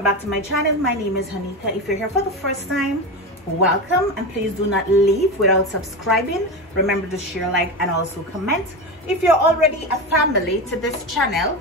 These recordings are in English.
welcome back to my channel. My name is Honeika if you're here for the first time welcome. And please do not leave without subscribing. Remember to share like and also comment. If you're already a family to this channel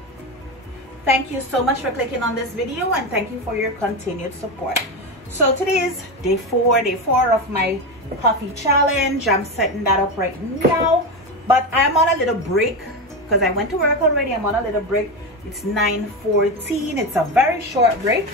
thank you so much for clicking on this video and thank you for your continued support. So today is day four day four of my coffee challenge. I'm setting that up right now. But i'm on a little break because i went to work already. I'm on a little break it's 9:14. it's a very short break.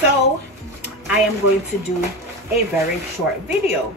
So i am going to do a very short video.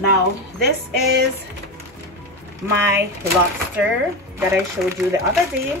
Now this is my lobster that i showed you the other day.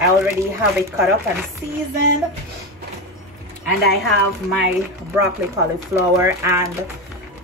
I already have it cut up and seasoned. And i have my broccoli cauliflower and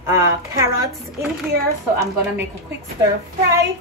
uh, carrots in here. So i'm gonna make a quick stir fry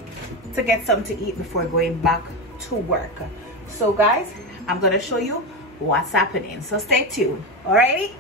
to get something to eat before going back to work so guys i'm gonna show you what's happening. So stay tuned. Alrighty?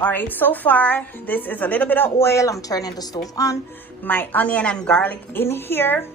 All right so far this is a little bit of oil. I'm turning the stove on. My onion and garlic in here.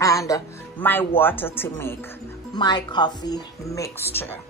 And my water to make my coffee mixture.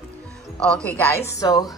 Okay guys so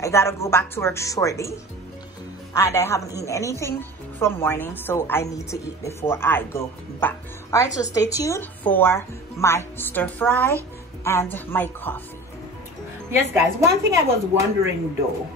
i gotta go back to work shortly. And i haven't eaten anything from morning so i need to eat before i go back. All right so stay tuned for my stir fry and my coffee. Yes guys one thing i was wondering though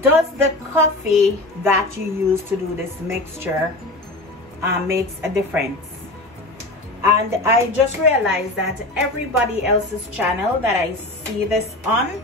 does the coffee that you use to do this mixture uh, makes a difference? And I just realized that everybody else's channel that I see this on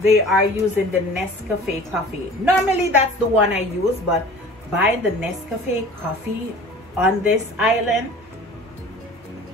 they are using the Nescafe coffee. Normally that's the one I use but buying the Nescafe coffee on this island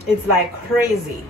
it's like crazy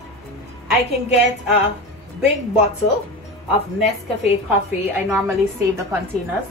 I can get a big bottle of Nescafe coffee. I normally save the containers.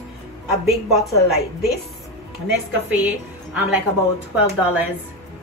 A big bottle like this, Nescafe, I'm like about $12.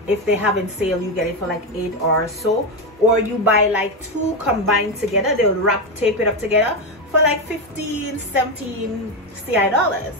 If they have in sale, you get it for like 8 or so. Or you buy like two combined together. They'll wrap, tape it up together for like 15, 17 CI dollars.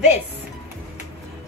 This,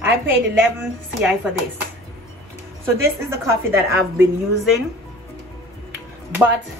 I paid 11 CI for this. So this is the coffee that I've been using. But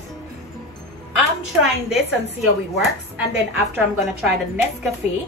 I'm trying this and see how it works. And then after I'm gonna try the Nescafe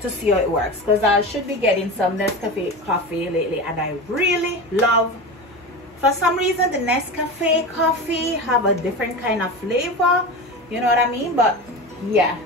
to see how it works. Because I should be getting some Nescafe coffee lately. And I really love for some reason the Nescafe coffee have a different kind of flavor. You know what I mean? But yeah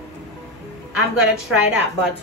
I'm gonna try that. But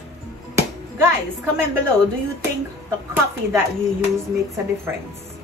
guys comment below. Do you think the coffee that you use makes a difference?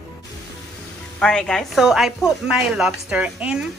All right guys. So I put my lobster in.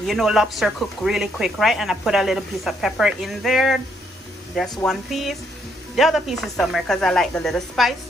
You know lobster cook really quick right? And i put a little piece of pepper in there. Just one piece. The other piece is somewhere because i like the little spice.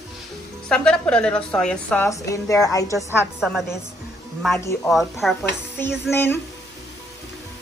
So i'm gonna put a little soy sauce in there. I just had some of this maggi all-purpose seasoning.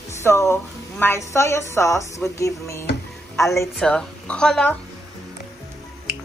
So my soy sauce would give me a little color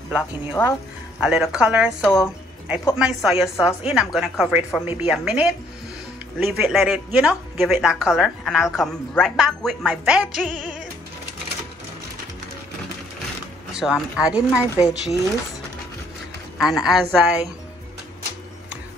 blocking you out a little color. So i put my soy sauce in. I'm gonna cover it for maybe a minute. Leave it let it you know give it that color and I'll come right back with my veggies. So I'm adding my veggies. And as I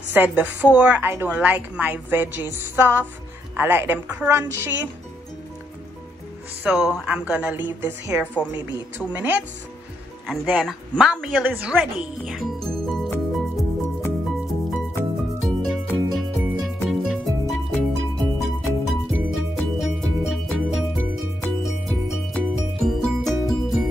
said before I don't like my veggies soft. I like them crunchy. So I'm gonna leave this here for maybe two minutes and then my meal is ready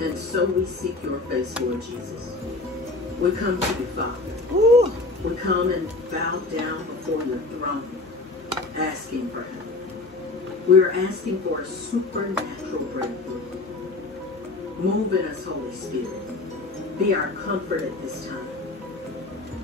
And so we seek your face, Lord Jesus. We come to you, Father. Ooh. We come and bow down before your throne, asking for help. We are asking for a supernatural breakthrough. Move in us, Holy Spirit. Be our comfort at this time.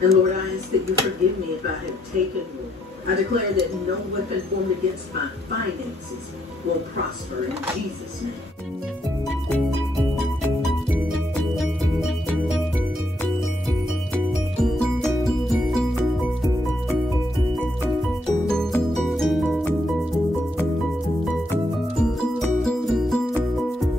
And Lord, I ask that you forgive me if I have taken you. I declare that no weapon formed against my finances will prosper in Jesus' name.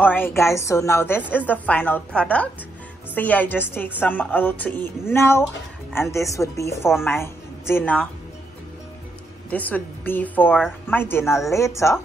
All right guys so now this is the final product. See i just take some out to eat now and this would be for my dinner. This would be for my dinner later.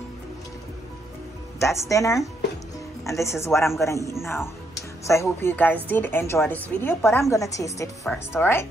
That's dinner and this is what i'm gonna eat now. So i hope you guys did enjoy this video but i'm gonna taste it first all right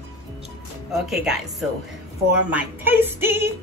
okay guys so for my tasty.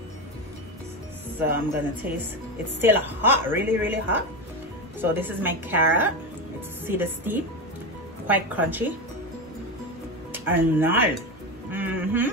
So i'm gonna taste. It's still hot really really hot so this is my carrot. It's see the steep quite crunchy. And nice. Mm-hmm.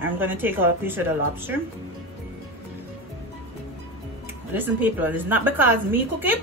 I'm gonna take out a piece of the lobster. Listen people it's not because me cook it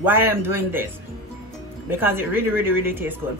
why i'm doing this. Because it really really really tastes good.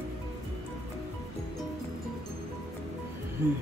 Mm.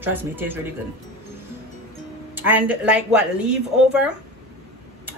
trust me it tastes really good and like what leave over?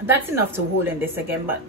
That's enough to hold in this again but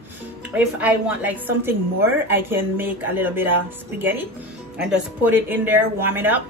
if i want like something more i can make a little bit of spaghetti and just put it in there warm it up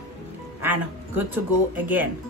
and good to go again.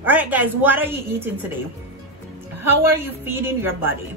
All right guys what are you eating today? How are you feeding your body?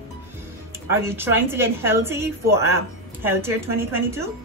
Are you trying to get healthy for a healthier 2022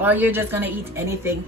or you're just gonna eat anything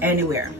anywhere.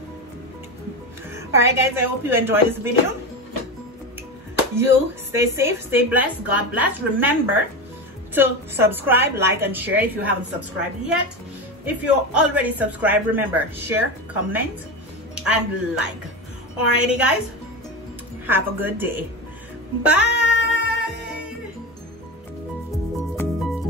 All right guys i hope you enjoyed this video. You stay safe stay blessed god bless. Remember to subscribe like and share if you haven't subscribed yet. If you're already subscribed remember share comment and like. Alrighty guys have a good day. Bye